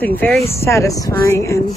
something very satisfying and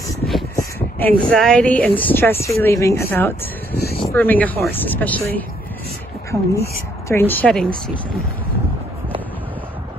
anxiety and stress relieving about grooming a horse, especially a pony during shedding season.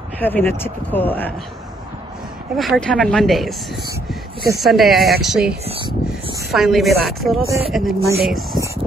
Having a typical, uh, I have a hard time on Mondays because Sunday I actually finally relax a little bit and then Mondays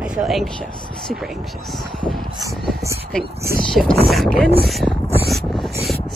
I feel anxious, super anxious. I think shifting back in.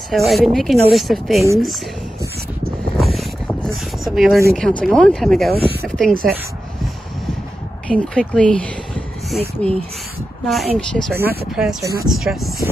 So I've been making a list of things. This is something I learned in counseling a long time ago of things that can quickly make me not anxious or not depressed or not stressed.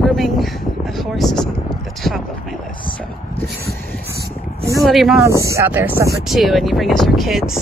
Grooming a horse is on the top of my list. So I know a lot of your moms out there suffer too, and you bring us your kids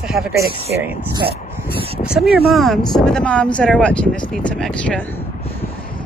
to have a great experience. But some of your moms, some of the moms that are watching this need some extra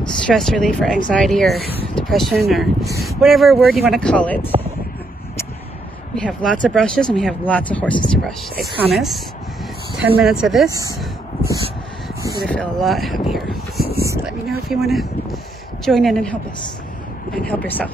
stress relief or anxiety or depression or whatever word you want to call it. We have lots of brushes and we have lots of horses to brush. I promise. 10 minutes of this, you're going to feel a lot happier. Let me know if you want to join in and help us and help yourself,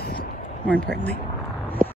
more importantly.